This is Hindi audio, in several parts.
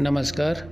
नमस्कार।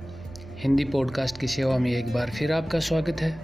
हिंदी पॉडकास्ट की सेवा में एक बार फिर आपका स्वागत है।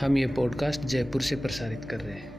हम ये पॉडकास्ट जयपुर से प्रसारित कर रहे हैं।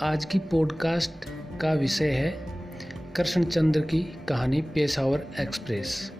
आज की पॉडकास्ट का विषय है कृष्णचंद्र की कहानी पेशावर एक्सप्रेस।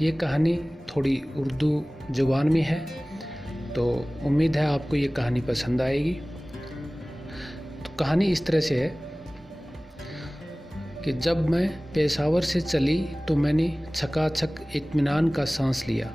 ये कहानी थोड़ी उर्दू ज़ुबान में है तो उम्मीद है आपको ये कहानी पसंद आएगी। तो कहानी इस तरह से है कि जब मैं पेशावर से चली तो मैंने छकाछक इत्मीनान का सांस लिया।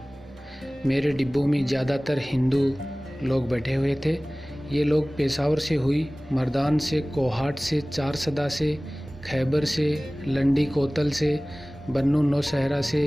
मेरे डिब्बों में ज़्यादातर हिंदू लोग बैठे हुए थे। ये लोग पेशावर से हुई, मर्दान से, कोहाट से चार सदा से, खैबर से, लंडी कोतल से, बन्नू नौशहरा से,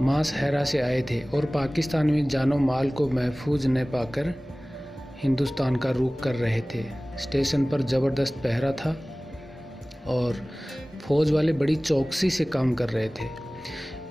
मांसहरा से आए थे और पाकिस्तान में जानो माल को महफूज न पाकर हिंदुस्तान का रुख कर रहे थे। स्टेशन पर ज़बरदस्त पहरा था। और फौज वाले बड़ी चौकसी से काम कर रहे थे।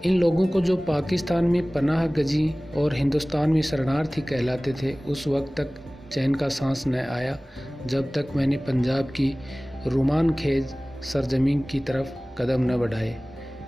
इन लोगों को जो पाकिस्तान में पनाह गजी और हिंदुस्तान में शरणार्थी कहलाते थे, उस वक्त तक चैन का सांस न आया, जब तक मैंने पंजाब की रुमान खेज सरजमीन की तरफ़ कदम न बढ़ाए।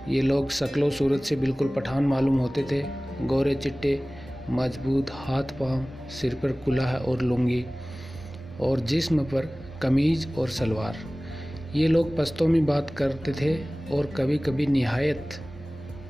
ये लोग शक्लो सूरत से बिल्कुल पठान मालूम होते थे। गोरे चिट्टे, मज़बूत हाथ पाँव, सिर पर कुलाह और लुंगी और जिस्म पर कमीज और सलवार। ये लोग पस्तों में बात करते थे और कभी कभी नहायत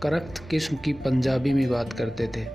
करख्त किस्म की पंजाबी में बात करते थे।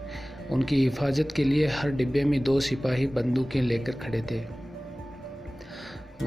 उनकी हिफाजत के लिए हर डिब्बे में दो सिपाही बंदूकें लेकर खड़े थे।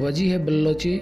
वजी है बल्लोची,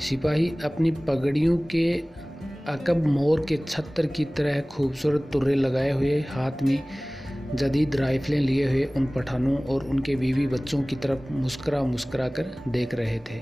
सिपाही अपनी पगड़ियों के अकब मोर के छत्तर की तरह खूबसूरत तुर्रे लगाए हुए हाथ में जदीद राइफलें लिए हुए उन पठानों और उनके बीवी बच्चों की तरफ़ मुस्करा मुस्करा कर देख रहे थे।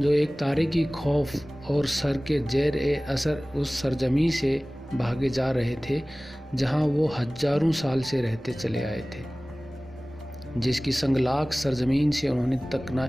जो एक तारे की खौफ और सर के जैर ए असर उस सरजमी से भागे जा रहे थे, जहाँ वो हज़ारों साल से रहते चले आए थे। जिसकी संगलाक सरजमीन से उन्होंने तकना,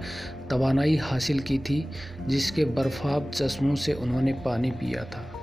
तवानाई हासिल की थी, जिसके बर्फाब चश्मों से उन्होंने पानी पिया था।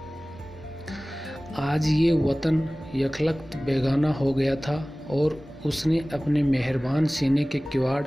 आज ये वतन यखलख्त बेगाना हो गया था और उसने अपने मेहरबान सीने के किवाड़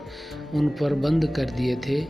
उन पर बंद कर दिए थे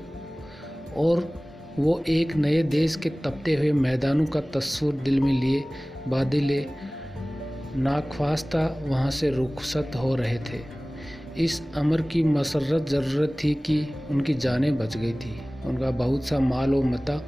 और वो एक नए देश के तपते हुए मैदानों का तस्वुर दिल में लिए बादले नाखवास्ता वहाँ से रुखसत हो रहे थे। इस अमर की मसरत ज़रूरत थी कि उनकी जानें बच गई थी। उनका बहुत सा माल व मता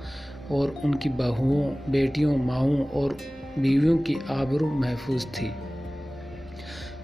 और उनकी बहुओं, बेटियों, माओं और बीवियों की आबरू महफूज थी।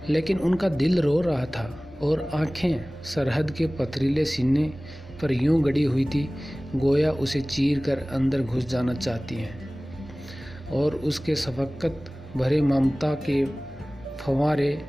लेकिन उनका दिल रो रहा था और आँखें सरहद के पथरीले सीने पर यूँ गड़ी हुई थी, गोया उसे चीर कर अंदर घुस जाना चाहती हैं। और उसके सफकत भरे ममता के फवारे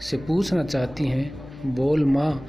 से पूछना चाहती हैं, बोल माँ,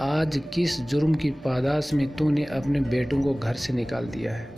आज किस जुर्म की पादाश में तूने अपने बेटों को घर से निकाल दिया है?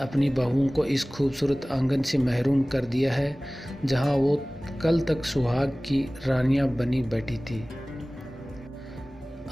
अपनी बहुओं को इस खूबसूरत आँगन से महरूम कर दिया है, जहाँ वो कल तक सुहाग की रानियाँ बनी बैठी थी।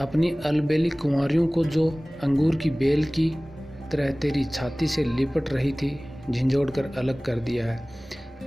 अपनी अलबेली कुंवारियों को जो अंगूर की बेल की तरह तेरी छाती से लिपट रही थी झिंझोड़ कर अलग कर दिया है।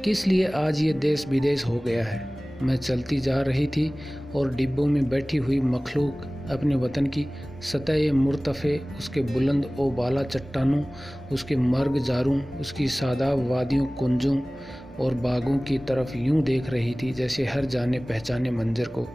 किस लिए आज ये देश विदेश हो गया है? मैं चलती जा रही थी और डिब्बों में बैठी हुई मखलूक अपने वतन की सतह मुरतफ़े, उसके बुलंद ओ बाला चट्टानों, उसके मर्ग जारों, उसकी सादा वादियों कुंजों और बागों की तरफ़ यूँ देख रही थी जैसे हर जाने पहचाने मंजर को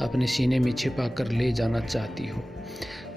अपने सीने में छिपा कर ले जाना चाहती हो।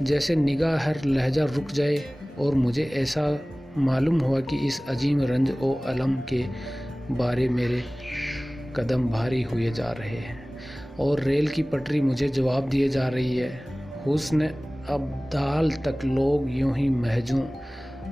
जैसे निगाह हर लहजा रुक जाए और मुझे ऐसा मालूम हुआ कि इस अजीम रंज ओ अलम के बारे मेरे कदम भारी हुए जा रहे हैं और रेल की पटरी मुझे जवाब दिए जा रही है। हुस्न अब्दाल तक लोग यूँ ही महजूं,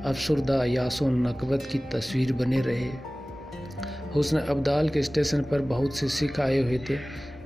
अफसरदा यासो नकबत की तस्वीर बने रहे। हुस्न अब्दाल के स्टेशन पर बहुत से सिख आए हुए थे।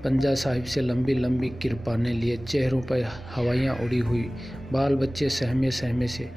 पंजा साहिब से लंबी लंबी किरपाने लिए चेहरों पर हवाइयाँ उड़ी हुई, बाल बच्चे सहमे सहमे से।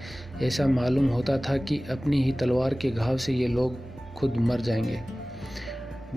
ऐसा मालूम होता था कि अपनी ही तलवार के घाव से ये लोग खुद मर जाएँगे।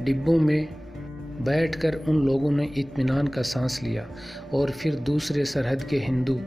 डिब्बों में बैठकर उन लोगों ने इत्मीनान का सांस लिया और फिर दूसरे सरहद के हिंदू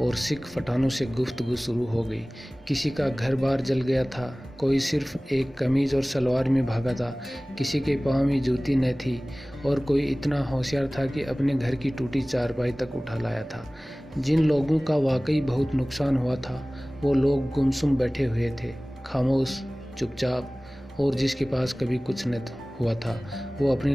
और सिख फटानों से गुफ्तगु शुरू हो गई। किसी का घर बार जल गया था, कोई सिर्फ़ एक कमीज़ और सलवार में भागा था, किसी के पाँव में जूती न थी और कोई इतना होशियार था कि अपने घर की टूटी चारपाई तक उठा लाया था। जिन लोगों का वाकई बहुत नुकसान हुआ था, वो लोग गुमसुम बैठे हुए थे, खामोश, चुपचाप और जिसके पास कभी कुछ न हुआ था। वो अपनी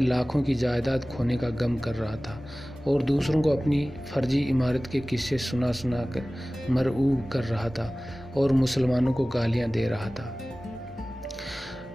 लाखों की जायदाद खोने का गम कर रहा था और दूसरों को अपनी फर्जी इमारत के किस्से सुना सुना कर मरऊब कर रहा था और मुसलमानों को गालियाँ दे रहा था।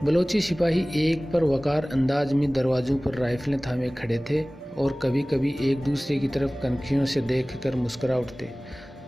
बलोची सिपाही एक पर वकार अंदाज में दरवाज़ों पर राइफलें थामे खड़े थे और कभी कभी एक दूसरे की तरफ़ कनखियों से देख कर मुस्करा उठते।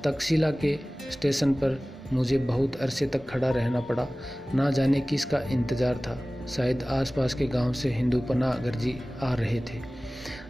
तकसीला के स्टेशन पर मुझे बहुत अरसे तक खड़ा रहना पड़ा। ना जाने किसका इंतज़ार था। शायद आसपास के गाँव से हिंदू पना गर्जी आ रहे थे।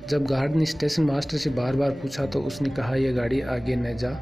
जब गार्ड ने स्टेशन मास्टर से बार बार पूछा तो उसने कहा, यह गाड़ी आगे न जा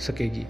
सकेगी।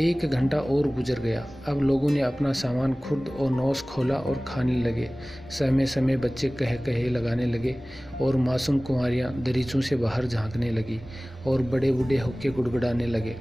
एक घंटा और गुजर गया। अब लोगों ने अपना सामान खुद और नौस खोला और खाने लगे। समय समय बच्चे कह कहे लगाने लगे और मासूम कुंवरियाँ दरीचों से बाहर झांकने लगी और बड़े बूढ़े हुक्के गुड़गुड़ाने लगे।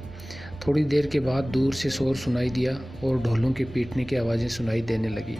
थोड़ी देर के बाद दूर से शोर सुनाई दिया और ढोलों के पीटने की आवाज़ें सुनाई देने लगी।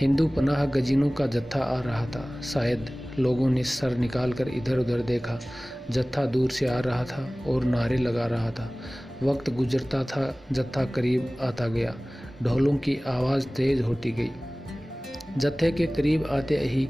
हिंदू पनाह गजीनों का जत्था आ रहा था। शायद लोगों ने सर निकाल कर इधर उधर देखा। जत्था दूर से आ रहा था और नारे लगा रहा था। वक्त गुजरता था, जत्था करीब आता गया। ढोलों की आवाज़ तेज़ होती गई। जत्थे के करीब आते ही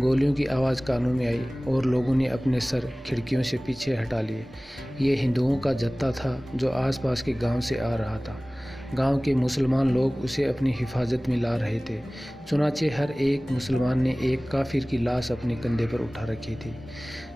गोलियों की आवाज़ कानों में आई और लोगों ने अपने सर खिड़कियों से पीछे हटा लिए। ये हिंदुओं का जत्था था जो आसपास के गाँव से आ रहा था। गाँव के मुसलमान लोग उसे अपनी हिफाजत में ला रहे थे। चुनाचे हर एक मुसलमान ने एक काफिर की लाश अपने कंधे पर उठा रखी थी,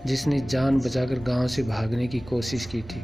जिसने जान बचाकर गाँव से भागने की कोशिश की थी।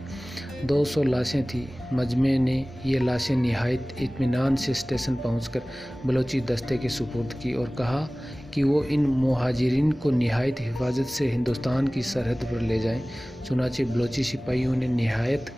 200 लाशें थी। मजमे ने ये लाशें नहायत इतमान से स्टेशन पहुंचकर बलोची दस्ते के सुपुर्द की और कहा कि वो इन महाजरीन को नहायत हिफाजत से हिंदुस्तान की सरहद पर ले जाएँ। चुनाचे बलोची सिपाहियों ने नहायत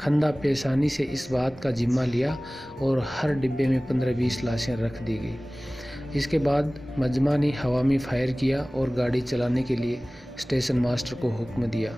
खंदा पेशानी से इस बात का जिम्मा लिया और हर डिब्बे में पंद्रह बीस लाशें रख दी गई। इसके बाद मजमा ने हवा में फायर किया और गाड़ी चलाने के लिए स्टेशन मास्टर को हुक्म दिया।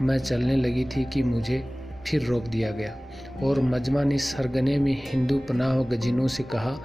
मैं चलने लगी थी कि मुझे फिर रोक दिया गया। और मजमा ने सरगने में हिंदू पनाह गजिनों से कहा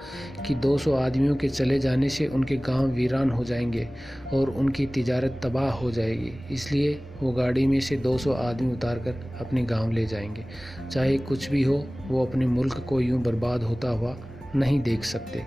कि 200 आदमियों के चले जाने से उनके गाँव वीरान हो जाएँगे और उनकी तिजारत तबाह हो जाएगी। इसलिए वो गाड़ी में से 200 आदमी उतार कर अपने गाँव ले जाएँगे। चाहे कुछ भी हो, वो अपने मुल्क को यूँ बर्बाद होता हुआ नहीं देख सकते।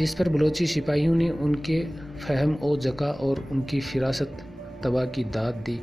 इस पर बलोची सिपाहियों ने उनके फहम और जका और उनकी फिरासत तबाह की दाद दी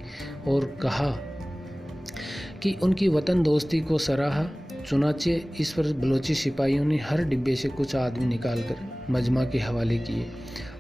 और कहा कि उनकी वतन दोस्ती को सराहा, चुनाचे इस पर बलोची सिपाहियों ने हर डिब्बे से कुछ आदमी निकालकर मजमा के हवाले किए।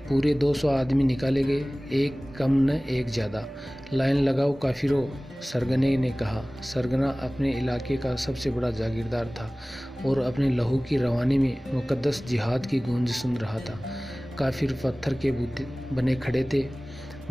पूरे 200 आदमी निकाले गए, एक कम न एक ज़्यादा। लाइन लगाओ, काफिरो, सरगने ने कहा। सरगना अपने इलाके का सबसे बड़ा जागीरदार था और अपने लहू की रवानी में मुकदस जिहाद की गूंज सुन रहा था। काफिर पत्थर के बूते बने खड़े थे।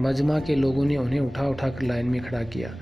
मजमा के लोगों ने उन्हें उठा उठा कर लाइन में खड़ा किया।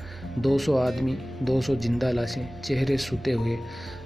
200 आदमी 200 ज़िंदा लाशें, चेहरे सूते हुए,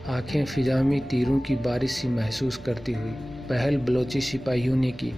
आँखें फिजामी तीरों की बारिश सी महसूस करती हुई। पहल बलोची सिपाहियों ने की,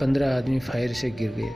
पंद्रह आदमी फायर से गिर गए।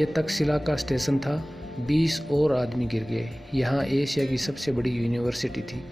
ये तकसिला का स्टेशन था, बीस और आदमी गिर गए। यहाँ एशिया की सबसे बड़ी यूनिवर्सिटी थी,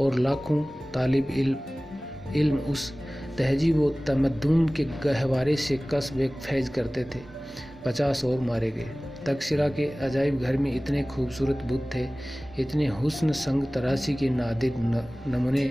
और लाखों तालिब इल्म इल्म उस तहजीब व तमद्दुन के गहवारे से कसब फैज करते थे। पचास और मारे गए। तक्षशिला के अजायब घर में इतने खूबसूरत बुद्ध थे, इतने हुस्न संग तराशी के नादिर नमूने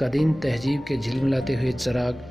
कदीम तहजीब के झिलमिलाते हुए चराग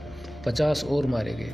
पचास और मारे गए।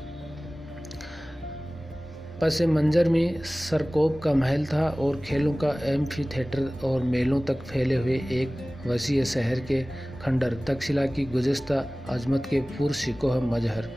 पस मंजर में सरकोप का महल था और खेलों का एम्फी थिएटर और मेलों तक फैले हुए एक वसी शहर के खंडर। तक्षशिला की गुजस्ता अजमत के पुरशिकोह मजहर।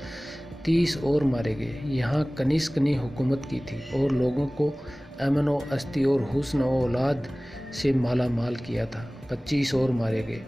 तीस और मारे गए। यहाँ कनिष्क ने हुकूमत की थी और लोगों को अमन व अस्ती और हुसन औलाद से माला माल किया था। पच्चीस और मारे गए।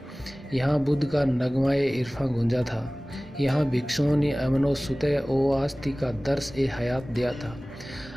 यहाँ बुद्ध का नगमाए इरफा गुंजा था। यहाँ भिक्षुओं ने अमन व सुतः ओ आस्ती का दर्स ए हयात दिया था।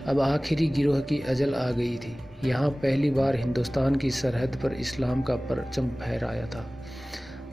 अब आखिरी गिरोह की अजल आ गई थी। यहाँ पहली बार हिंदुस्तान की सरहद पर इस्लाम का परचम फहराया था।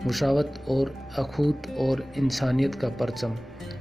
मुशावत और अखूत और इंसानियत का परचम।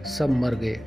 सब मर गए।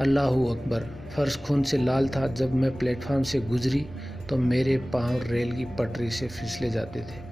अल्लाह अकबर, फर्श खून से लाल था। जब मैं प्लेटफार्म से गुजरी तो मेरे पाँव रेल की पटरी से फिसले जाते थे।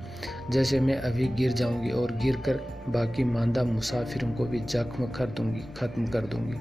जैसे मैं अभी गिर जाऊँगी और गिर कर बाकी मांदा मुसाफिरों को भी जख्म कर दूँगी, ख़त्म कर दूँगी।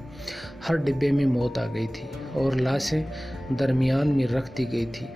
हर डिब्बे में मौत आ गई थी और लाशें दरमियान में रख दी गई थी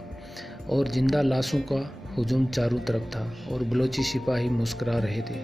और ज़िंदा लाशों का हजूम चारों तरफ़ था और बलोची सिपाही मुस्करा रहे थे।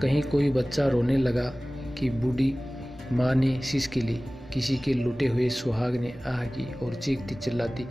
कहीं कोई बच्चा रोने लगा कि बूढ़ी माँ ने सिसकी ली किसी के लुटे हुए सुहाग ने आह की और चीखती चिल्लाती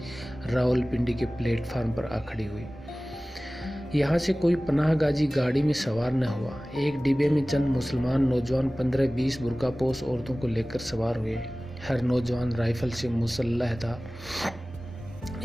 रावलपिंडी के प्लेटफार्म पर आ खड़ी हुई। यहाँ से कोई पनाह गाजी गाड़ी में सवार न हुआ। एक डिब्बे में चंद मुसलमान नौजवान पंद्रह बीस बुरकापोश औरतों को लेकर सवार हुए। हर नौजवान राइफल से मुसल्ह था।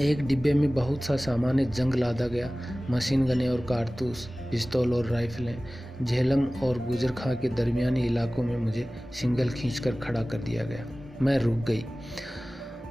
एक डिब्बे में बहुत सा सामान जंग लादा गया। मशीन गने और कारतूस, पिस्तौल और राइफलें। झेलम और गुजर खां के दरमियानी इलाकों में मुझे सिंगल खींचकर खड़ा कर दिया गया। मैं रुक गई।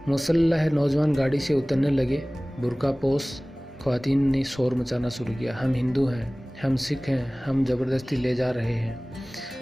मुसल्ह नौजवान गाड़ी से उतरने लगे। बुरका पोस खातन ने शोर मचाना शुरू किया। हम हिंदू हैं, हम सिख हैं, हम ज़बरदस्ती ले जा रहे हैं।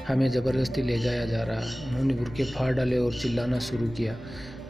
हमें ज़बरदस्ती ले जाया जा रहा है। उन्होंने बुरके फाड़ डाले और चिल्लाना शुरू किया।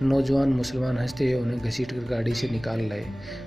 नौजवान मुसलमान हँसते हुए उन्हें घसीट कर गाड़ी से निकाल लाए।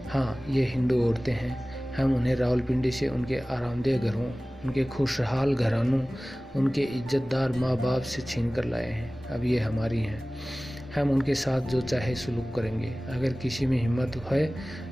हाँ ये हिंदू औरतें हैं। हम उन्हें रावलपिंडी से उनके आरामदेह घरों उनके खुशहाल घरानों, उनके इज्जतदार माँ बाप से छीन कर लाए हैं। अब ये हमारी हैं। हम उनके साथ जो चाहे सुलूक करेंगे। अगर किसी में हिम्मत है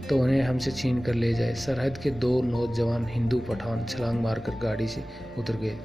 तो उन्हें हमसे छीन कर ले जाए। सरहद के दो नौजवान हिंदू पठान छलांग मारकर गाड़ी से उतर गए।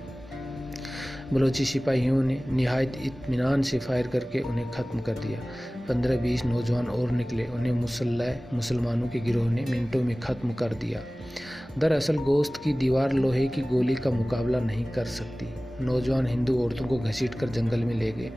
बलोची सिपाहियों ने नहायत इतमान से फायर करके उन्हें ख़त्म कर दिया। पंद्रह बीस नौजवान और निकले। उन्हें मुसल्ह मुसलमानों के गिरोह ने मिनटों में ख़त्म कर दिया। दरअसल गोश्त की दीवार लोहे की गोली का मुकाबला नहीं कर सकती। नौजवान हिंदू औरतों को घसीट कर जंगल में ले गए।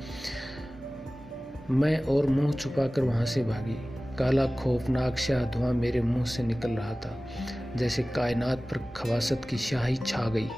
मैं और मुँह छुपाकर वहाँ से भागी। काला खौफनाक शाह धुआँ मेरे मुँह से निकल रहा था, जैसे कायनात पर खवासत की शाही छा गई।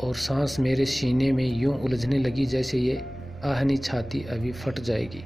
और सांस मेरे सीने में यूँ उलझने लगी जैसे ये आहनी छाती अभी फट जाएगी,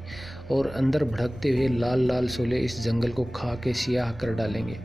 और अंदर भड़कते हुए लाल लाल सोले इस जंगल को खा के सियाह कर डालेंगे।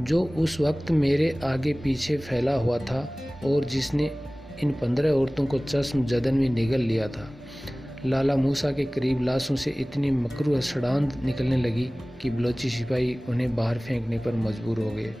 जो उस वक्त मेरे आगे पीछे फैला हुआ था और जिसने इन पंद्रह औरतों को चश्म जदन में निगल लिया था। लाला मूसा के करीब लाशों से इतनी मकरू सड़ांद निकलने लगी कि बलोची सिपाही उन्हें बाहर फेंकने पर मजबूर हो गए।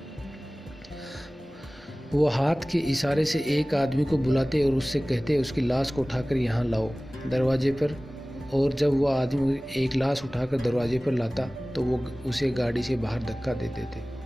वो हाथ के इशारे से एक आदमी को बुलाते और उससे कहते, उसकी लाश को उठाकर यहाँ लाओ। दरवाजे पर, और जब वह आदमी एक लाश उठाकर दरवाजे पर लाता तो वो उसे गाड़ी से बाहर धक्का देते थे।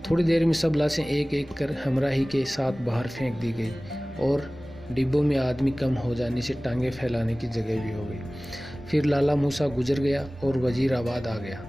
थोड़ी देर में सब लाशें एक एक कर हमराही के साथ बाहर फेंक दी गई और डिब्बों में आदमी कम हो जाने से टांगे फैलाने की जगह भी हो गई। फिर लाला मूसा गुजर गया और वजीराबाद आ गया।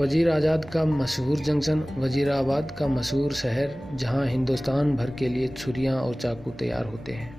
वज़ीर आज़ाद का मशहूर जंक्शन वजीराबाद का मशहूर शहर, जहाँ हिंदुस्तान भर के लिए छुरियाँ और चाकू तैयार होते हैं।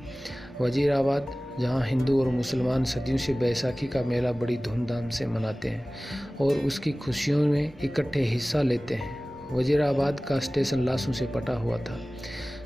वजीराबाद जहाँ हिंदू और मुसलमान सदियों से बैसाखी का मेला बड़ी धूमधाम से मनाते हैं और उसकी खुशियों में इकट्ठे हिस्सा लेते हैं। वजीराबाद का स्टेशन लाशों से पटा हुआ था।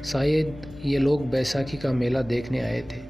शायद ये लोग बैसाखी का मेला देखने आए थे।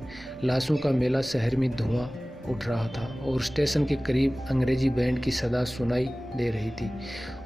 लाशों का मेला शहर में धुआँ उठ रहा था और स्टेशन के करीब अंग्रेज़ी बैंड की सदा सुनाई दे रही थी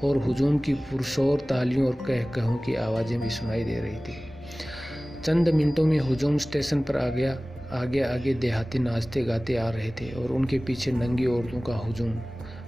और हुजूम की पुरशोर तालियों और कह कहों की आवाज़ें भी सुनाई दे रही थी। चंद मिनटों में हुजूम स्टेशन पर आ गया। आगे आगे देहाती नाचते गाते आ रहे थे और उनके पीछे नंगी औरतों का हुजूम।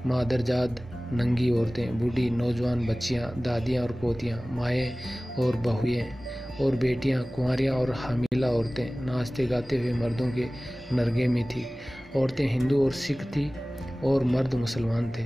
मादरजाद नंगी औरतें, बूढ़ी नौजवान बच्चियाँ, दादियाँ और पोतियाँ, माएँ और बहुएँ, और बेटियाँ, कुंवरियाँ और हमीला औरतें, नाचते गाते हुए मर्दों के नरगे में थी। औरतें हिंदू और सिख थी और मर्द मुसलमान थे।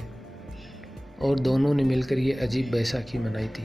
और दोनों ने मिलकर ये अजीब बैसाखी मनाई थी।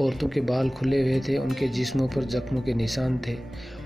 औरतों के बाल खुले हुए थे, उनके जिस्मों पर जख्मों के निशान थे,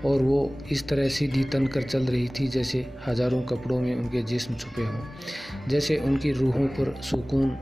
और वो इस तरह सीधी तन कर चल रही थी जैसे हज़ारों कपड़ों में उनके जिस्म छुपे हों, जैसे उनकी रूहों पर सुकून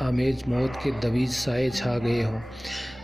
आमेज मौत के दबीज साए छा गए हों।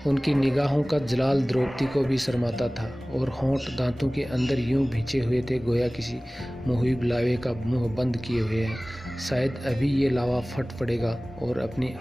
उनकी निगाहों का जलाल द्रौपदी को भी शर्माता था और होंठ दांतों के अंदर यूँ भिंचे हुए थे गोया किसी मुहिब लावे का मुँह बंद किए हुए हैं। शायद अभी ये लावा फट पड़ेगा और अपनी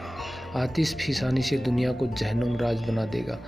आतिश फिसानी से दुनिया को जहनुम राज बना देगा।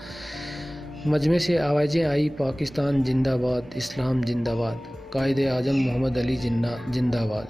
मजमे से आवाज़ें आई, पाकिस्तान जिंदाबाद, इस्लाम जिंदाबाद, कायद आज़म मोहम्मद अली जिन्ना जिंदाबाद।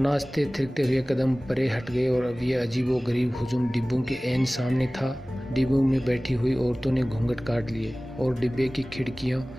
नाचते थिरकते हुए कदम परे हट गए और अब यह अजीब व गरीब हजूम डिब्बों के एन सामने था। डिब्बों में बैठी हुई औरतों ने घूंघट काट लिए और डिब्बे की खिड़कियाँ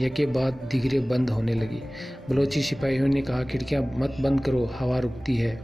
यके बाद दिगरे बंद होने लगी। बलोची सिपाहियों ने कहा, खिड़कियाँ मत बंद करो, हवा रुकती है।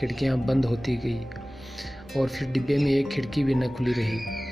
खिड़कियाँ बंद होती गई और फिर डिब्बे में एक खिड़की भी न खुली रही।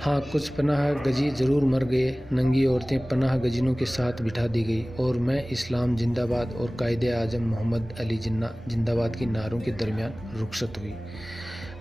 हाँ कुछ पनाह गजी ज़रूर मर गए। नंगी औरतें पनाह गजिनों के साथ बिठा दी गई और मैं इस्लाम जिंदाबाद और कायद आज़म मोहम्मद अली जिन्ना जिंदाबाद की नारों के दरमियान रुखसत हुई।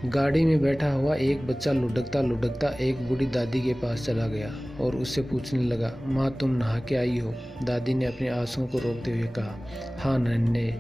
गाड़ी में बैठा हुआ एक बच्चा लुढ़कता लुढ़कता एक बूढ़ी दादी के पास चला गया और उससे पूछने लगा, माँ, तुम नहा के आई हो? दादी ने अपने आंसुओं को रोकते हुए कहा हाँ नन्हे,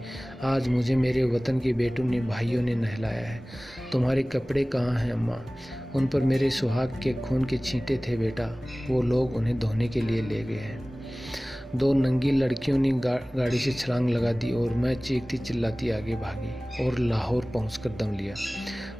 आज मुझे मेरे वतन के बेटों ने भाइयों ने नहलाया है। तुम्हारे कपड़े कहाँ हैं, अम्मा? उन पर मेरे सुहाग के खून के छींटे थे बेटा। वो लोग उन्हें धोने के लिए ले गए हैं। दो नंगी लड़कियों ने गा, गाड़ी से छलांग लगा दी और मैं चीखती चिल्लाती आगे भागी और लाहौर पहुंचकर दम लिया।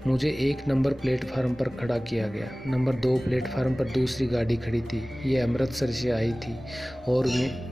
मुझे एक नंबर प्लेटफार्म पर खड़ा किया गया। नंबर दो प्लेटफार्म पर दूसरी गाड़ी खड़ी थी। ये अमृतसर से आई थी और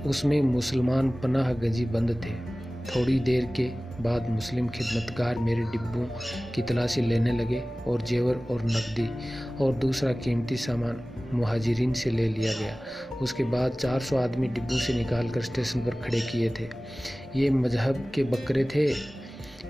उसमें मुसलमान पनाह गजी बंद थे। थोड़ी देर के बाद मुस्लिम खिदमतकार मेरे डिब्बों की तलाशी लेने लगे और जेवर और नकदी और दूसरा कीमती सामान महाजरीन से ले लिया गया। उसके बाद 400 आदमी डिब्बों से निकाल कर स्टेशन पर खड़े किए थे। ये मज़हब के बकरे थे,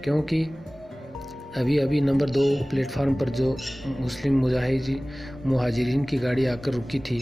क्योंकि अभी अभी नंबर दो प्लेटफार्म पर जो मुस्लिम मुजाहिदी महाजरीन की गाड़ी आकर रुकी थी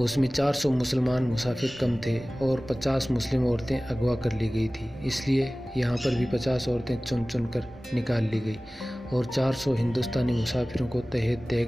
उसमें 400 मुसलमान मुसाफिर कम थे और 50 मुस्लिम औरतें अगवा कर ली गई थी। इसलिए यहाँ पर भी 50 औरतें चुन चुन कर निकाल ली गई और 400 हिंदुस्तानी मुसाफिरों को तहत तय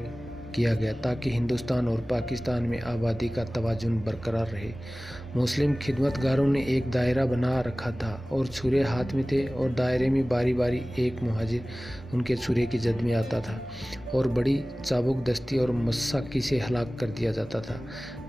किया गया ताकि हिंदुस्तान और पाकिस्तान में आबादी का तवाजुन बरकरार रहे। मुस्लिम खिदमतगारों ने एक दायरा बना रखा था और छुरे हाथ में थे और दायरे में बारी बारी एक महाजिर उनके छुरे की जद में आता था और बड़ी चाबुक दस्ती और मस्साकी से हलाक कर दिया जाता था।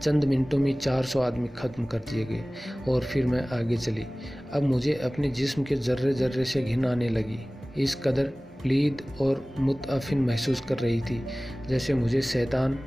चंद मिनटों में 400 आदमी ख़त्म कर दिए गए और फिर मैं आगे चली। अब मुझे अपने जिस्म के जर्रे जर्रे से घिन आने लगी। इस कदर प्लीद और मुतफिन महसूस कर रही थी, जैसे मुझे शैतान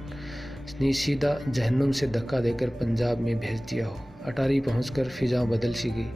ने सीधा जहन्नुम से धक्का देकर पंजाब में भेज दिया हो। अटारी पहुंचकर फिजा बदल सी गई।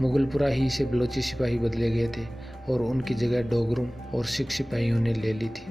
मुगलपुरा ही से बलोची सिपाही बदले गए थे और उनकी जगह डोगरों और सिख सिपाहियों ने ले ली थी।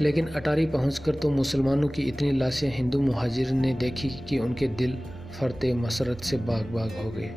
लेकिन अटारी पहुंचकर तो मुसलमानों की इतनी लाशें हिंदू महाजिर ने देखी कि उनके दिल फरते मसरत से बाग बाग हो गए।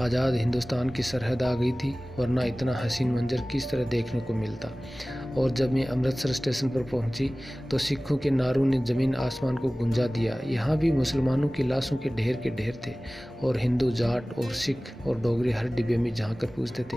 आज़ाद हिंदुस्तान की सरहद आ गई थी, वरना इतना हसीन मंजर किस तरह देखने को मिलता? और जब मैं अमृतसर स्टेशन पर पहुँची तो सिखों के नारों ने ज़मीन आसमान को गुंजा दिया। यहाँ भी मुसलमानों की लाशों के ढेर के ढेर थे, और हिंदू जाट और सिख और डोगरी हर डिब्बे में झाँक कर पूछते थे,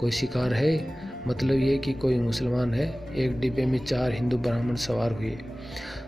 कोई शिकार है? मतलब ये कि कोई मुसलमान है, एक डिब्बे में चार हिंदू ब्राह्मण सवार हुए।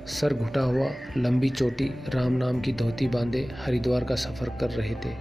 सर घुटा हुआ, लंबी चोटी, राम नाम की धोती बांधे, हरिद्वार का सफ़र कर रहे थे।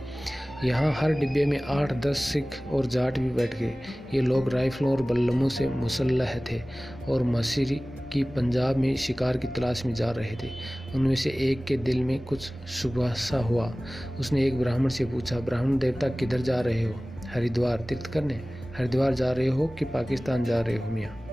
यहाँ हर डिब्बे में आठ, दस सिख और जाट भी बैठ गए। ये लोग राइफलों और बल्लमों से मुसल्ह थे और मसीरी की पंजाब में शिकार की तलाश में जा रहे थे। उनमें से एक के दिल में कुछ सुबह सा हुआ। उसने एक ब्राह्मण से पूछा, ब्राह्मण देवता किधर जा रहे हो? हरिद्वार तीर्थ करने? हरिद्वार जा रहे हो कि पाकिस्तान जा रहे हो, मियाँ?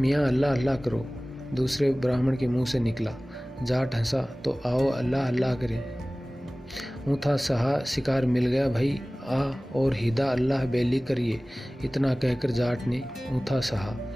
मियाँ, अल्लाह अल्लाह करो। दूसरे ब्राह्मण के मुँह से निकला। जाट हंसा तो आओ, अल्लाह अल्लाह करें। ऊँथा सहा, शिकार मिल गया, भाई, आ और हिदा, अल्लाह बेली करिए। इतना कहकर जाट ने ऊँथा सहा।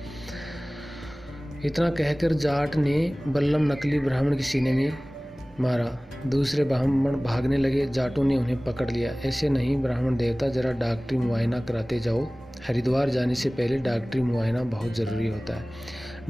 इतना कहकर जाट ने बल्लम नकली ब्राह्मण के सीने में मारा। दूसरे ब्राह्मण भागने लगे, जाटों ने उन्हें पकड़ लिया। ऐसे नहीं, ब्राह्मण देवता, जरा डॉक्टरी मुआयना कराते जाओ। हरिद्वार जाने से पहले डॉक्टरी मुआयना बहुत ज़रूरी होता है।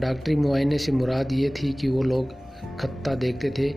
डॉक्टरी मुआयने से मुराद ये थी कि वो लोग खत्ता देखते थे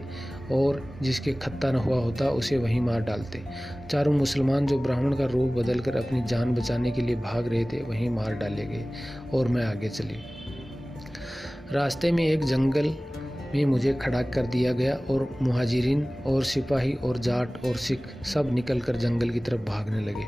और जिसके खत्ता न हुआ होता, उसे वहीं मार डालते। चारों मुसलमान जो ब्राह्मण का रूप बदलकर अपनी जान बचाने के लिए भाग रहे थे, वहीं मार डाले गए और मैं आगे चली। रास्ते में एक जंगल में मुझे खड़ा कर दिया गया और मुहाजिरीन और सिपाही और जाट और सिख सब निकल कर जंगल की तरफ़ भागने लगे।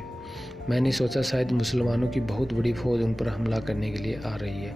मैंने सोचा शायद मुसलमानों की बहुत बड़ी फौज उन पर हमला करने के लिए आ रही है।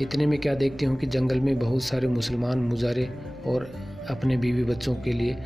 इतने में क्या देखती हूँ कि जंगल में बहुत सारे मुसलमान मुजारे और अपने बीवी बच्चों के लिए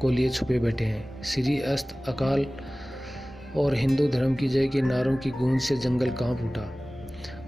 को लिए छुपे बैठे हैं। श्री अस्त अकाल और हिंदू धर्म की जय के नारों की गूंज से जंगल काँप उठा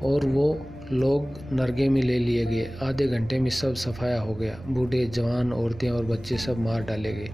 और वो लोग नरगे में ले लिए गए। आधे घंटे में सब सफाया हो गया। बूढ़े जवान औरतें और बच्चे सब मार डाले गए।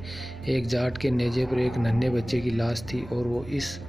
एक जाट के नेजे पर एक नन्हे बच्चे की लाश थी और वो इस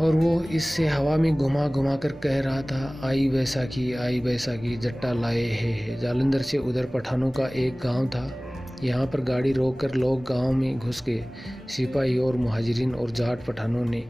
और वो इससे हवा में घुमा घुमा कर कह रहा था आई बैसाखी आई बैसाखी जट्टा लाए है, है। जालंधर से उधर पठानों का एक गाँव था। यहाँ पर गाड़ी रोक कर लोग गाँव में घुस गए। सिपाही और महाजरीन और जाट पठानों ने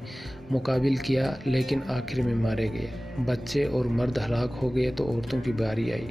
मुकाबिल किया, लेकिन आखिर में मारे गए। बच्चे और मर्द हलाक हो गए तो औरतों की बारी आई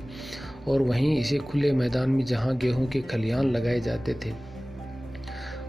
और वहीं इसे खुले मैदान में जहाँ गेहूँ के खलियान लगाए जाते थे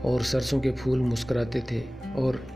और सरसों के फूल मुस्कराते थे और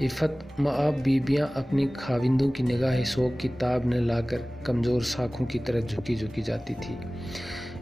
इफ़त माब बीबियाँ अपनी खाविंदों की निगाह शोक की ताब न लाकर कमज़ोर साखों की तरह झुकी झुकी जाती थी।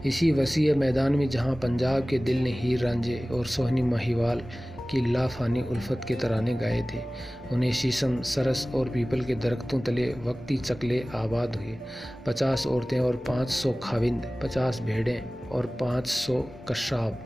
इसी वसी मैदान में जहाँ पंजाब के दिल ने हीर रांझे और सोहनी माहीवाल की लाफानी उल्फत के तराने गाए थे। उन्हें शीशम, सरस और पीपल के दरख्तों तले वक्ती चकले आबाद हुए। पचास औरतें और पाँच सौ खाविंद, पचास भेड़ें और पाँच सौ कशाब,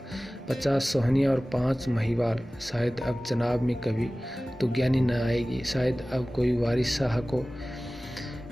पचास सोहनिया और पाँच महिवाल। शायद अब जनाब में कभी तो ज्ञानी न आएगी, शायद अब कोई वारिस शाह को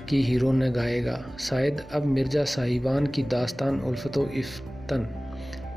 की हीरो न गाएगा। शायद अब मिर्ज़ा साहिबान की दास्तान उल्फत इफ्तन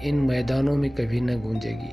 इन मैदानों में कभी न गूंजेगी।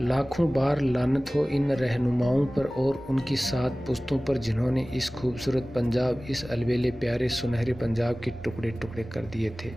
लाखों बार लानत हो इन रहनुमाओं पर और उनकी सात पुस्तों पर जिन्होंने इस खूबसूरत पंजाब, इस अलबेले प्यारे सुनहरे पंजाब के टुकड़े टुकड़े कर दिए थे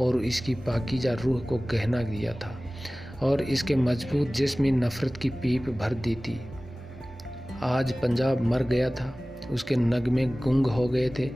और इसकी पाकिजा रूह को गहना दिया था और इसके मज़बूत जिसमें नफ़रत की पीप भर दी थी। आज पंजाब मर गया था। उसके नगमे गुंग हो गए थे,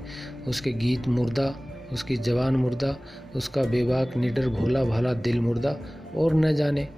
उसके गीत मुर्दा, उसकी जवान मुर्दा, उसका बेबाक निडर भोला भाला दिल मुर्दा, और न जाने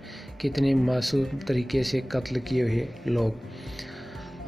कितने मासूम तरीके से कत्ल किए हुए लोग।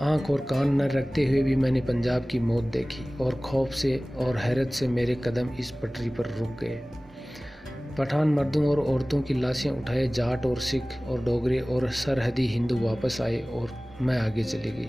आँख और कान न रखते हुए भी मैंने पंजाब की मौत देखी और खौफ से और हैरत से मेरे कदम इस पटरी पर रुक गए। पठान मर्दों और औरतों की लाशें उठाए, जाट और सिख और डोगरे और सरहदी हिंदू वापस आए और मैं आगे चली गई।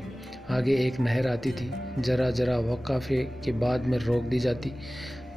आगे एक नहर आती थी। ज़रा ज़रा वक्फे के बाद में रोक दी जाती।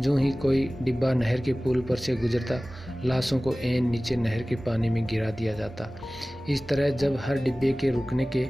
जो ही कोई डिब्बा नहर के पुल पर से गुजरता, लाशों को एन नीचे नहर के पानी में गिरा दिया जाता। इस तरह जब हर डिब्बे के रुकने के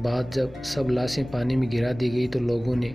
बाद जब सब लाशें पानी में गिरा दी गई तो लोगों ने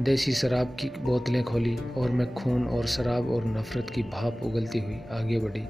देसी शराब की बोतलें खोली और मैं खून और शराब और नफ़रत की भाप उगलती हुई आगे बढ़ी।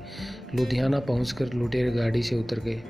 लुधियाना पहुंचकर लुटेरे गाड़ी से उतर गए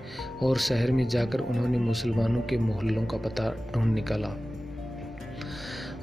और शहर में जाकर उन्होंने मुसलमानों के मोहल्लों का पता ढूंढ निकाला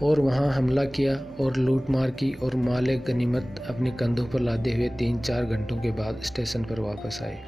और वहाँ हमला किया और लूट मार की और माल गनीमत अपने कंधों पर लादे हुए तीन चार घंटों के बाद स्टेशन पर वापस आए।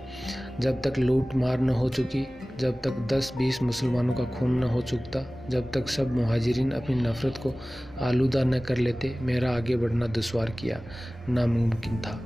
जब तक लूट मार न हो चुकी जब तक 10-20 मुसलमानों का खून न हो चुकता, जब तक सब महाजरीन अपनी नफ़रत को आलूदा न कर लेते, मेरा आगे बढ़ना दुशवार किया नामुमकिन था।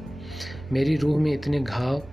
मेरी रूह में इतने घाव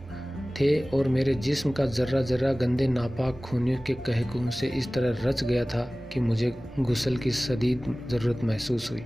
थे और मेरे जिस्म का ज़र्रा ज़र्रा गंदे नापाक खूनियों के कहकूँ से इस तरह रच गया था कि मुझे गुसल की शदीद ज़रूरत महसूस हुई।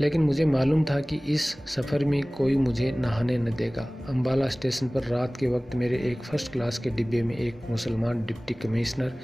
लेकिन मुझे मालूम था कि इस सफ़र में कोई मुझे नहाने न देगा। अम्बाला स्टेशन पर रात के वक्त मेरे एक फ़र्स्ट क्लास के डिब्बे में एक मुसलमान डिप्टी कमिश्नर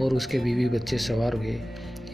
और उसके बीवी बच्चे सवार हुए।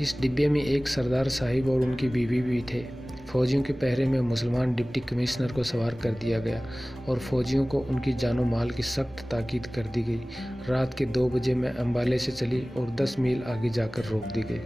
इस डिब्बे में एक सरदार साहिब और उनकी बीवी भी थे। फौजियों के पहरे में मुसलमान डिप्टी कमिश्नर को सवार कर दिया गया और फौजियों को उनकी जानो माल की सख्त ताकीद कर दी गई। रात के दो बजे मैं अम्बाले से चली और दस मील आगे जाकर रोक दी गई।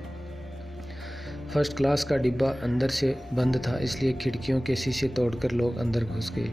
फ़र्स्ट क्लास का डिब्बा अंदर से बंद था, इसलिए खिड़कियों के शीशे तोड़कर लोग अंदर घुस गए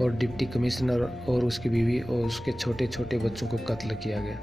और डिप्टी कमिश्नर और उसकी बीवी और उसके छोटे छोटे बच्चों को कत्ल किया गया।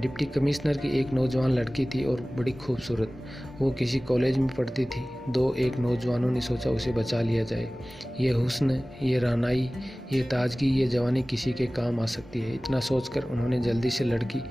डिप्टी कमिश्नर की एक नौजवान लड़की थी और बड़ी खूबसूरत। वो किसी कॉलेज में पढ़ती थी। दो एक नौजवानों ने सोचा उसे बचा लिया जाए। ये हुस्न, ये रानाई, ये ताजगी, ये जवानी किसी के काम आ सकती है। इतना सोचकर उन्होंने जल्दी से लड़की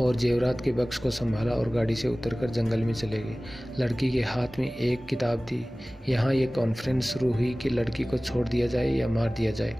और जेवरात के बक्स को संभाला और गाड़ी से उतरकर जंगल में चले गए। लड़की के हाथ में एक किताब थी। यहाँ ये कॉन्फ्रेंस शुरू हुई कि लड़की को छोड़ दिया जाए या मार दिया जाए।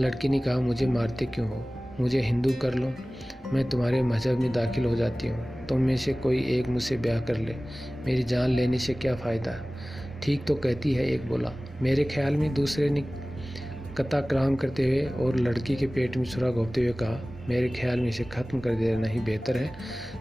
लड़की ने कहा, मुझे मारते क्यों हो? मुझे हिंदू कर लो। मैं तुम्हारे मज़हब में दाखिल हो जाती हूँ। तुम में से कोई एक मुझसे ब्याह कर ले। मेरी जान लेने से क्या फ़ायदा? ठीक तो कहती है एक बोला। मेरे ख्याल में दूसरे ने कता क्राम करते हुए और लड़की के पेट में सुराग होते हुए कहा, मेरे ख्याल में इसे ख़त्म कर देना ही बेहतर है।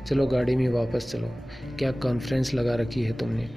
चलो गाड़ी में वापस चलो। क्या कॉन्फ्रेंस लगा रखी है तुमने?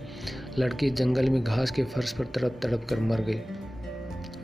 लड़की जंगल में घास के फर्श पर तड़प तड़प कर मर गई।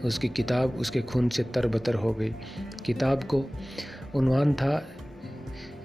उसकी किताब उसके खून से तरबतर हो गई। किताब को उनवान था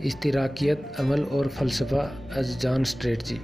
इस्तराकियत, अमल और फ़लसफ़ा अजान स्ट्रेटजी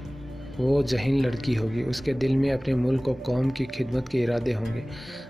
वो जहीन लड़की होगी। उसके दिल में अपने मुल्क और कौम की खिदमत के इरादे होंगे।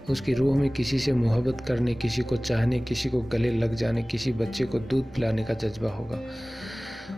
उसकी रूह में किसी से मोहब्बत करने, किसी को चाहने, किसी को गले लग जाने, किसी बच्चे को दूध पिलाने का जज्बा होगा।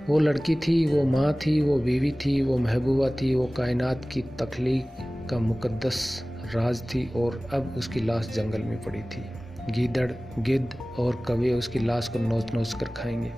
वो लड़की थी, वो माँ थी, वो बीवी थी, वो महबूबा थी, वो कायनात की तख्लीक का मुकदस राज थी और अब उसकी लाश जंगल में पड़ी थी। गीदड़, गिद्ध और कवे उसकी लाश को नोच नोच कर खाएँगे।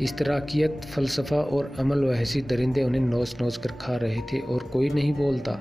इस्तराकियत, फ़लसफ़ा और अमल वहसी दरिंदे उन्हें नोच नोच कर खा रहे थे और कोई नहीं बोलता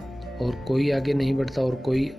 और कोई आगे नहीं बढ़ता और कोई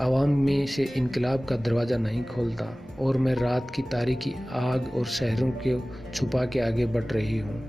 आवाम में से इनकलाब का दरवाज़ा नहीं खोलता। और मैं रात की तारीखी आग और शहरों के छुपा के आगे बढ़ रही हूँ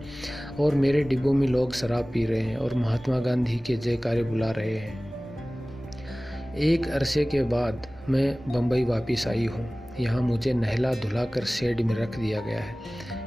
और मेरे डिब्बों में लोग शराब पी रहे हैं और महात्मा गांधी के जयकारे बुला रहे हैं। एक अरसे के बाद मैं बम्बई वापस आई हूँ। यहाँ मुझे नहला धुला कर शेड में रख दिया गया है।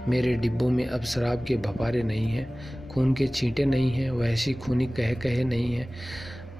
मेरे डिब्बों में अब शराब के भपारे नहीं हैं, खून के छींटे नहीं हैं वैसी खूनी कह कहे नहीं हैं।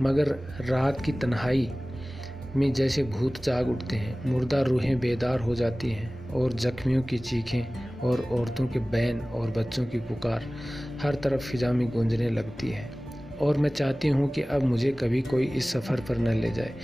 मगर रात की तन्हाई में जैसे भूत जाग उठते हैं, मुर्दा रूहें बेदार हो जाती हैं, और जख्मियों की चीखें, और औरतों के बैन, और बच्चों की पुकार हर तरफ़ फिजा में गूंजने लगती है। और मैं चाहती हूँ कि अब मुझे कभी कोई इस सफ़र पर न ले जाए।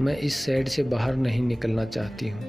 मैं इस सैड से बाहर नहीं निकलना चाहती हूँ।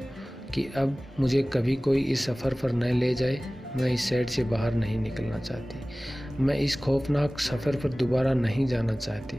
कि अब मुझे कभी कोई इस सफ़र पर न ले जाए, मैं इस सैड से बाहर नहीं निकलना चाहती। मैं इस खौफनाक सफ़र पर दोबारा नहीं जाना चाहती।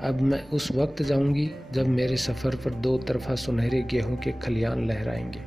अब मैं उस वक्त जाऊँगी जब मेरे सफ़र पर दो तरफा सुनहरे गेहूँ के खलियान लहराएँगे।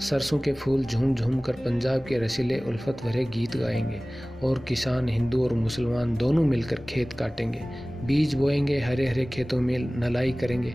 सरसों के फूल झूम झूम कर पंजाब के रसीले उल्फत भरे गीत गाएँगे और किसान, हिंदू और मुसलमान दोनों मिलकर खेत काटेंगे। बीज बोएँगे हरे हरे खेतों में नलाई करेंगे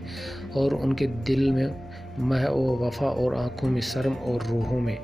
और उनके दिल में मह व वफा और आँखों में शर्म और रूहों में,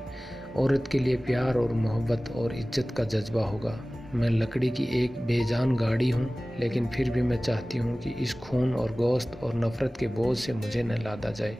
औरत के लिए प्यार और मोहब्बत और इज़्ज़त का जज्बा होगा। मैं लकड़ी की एक बेजान गाड़ी हूँ, लेकिन फिर भी मैं चाहती हूँ कि इस खून और गोश्त और नफ़रत के बोझ से मुझे न लादा जाए।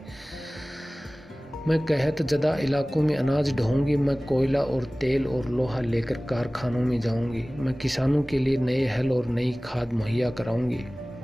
मैं कहत जदा इलाकों में अनाज ढोंगी मैं कोयला और तेल और लोहा लेकर कारखानों में जाऊँगी। मैं किसानों के लिए नए हल और नई खाद मुहैया कराऊँगी।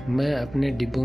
मैं अपने डिब्बों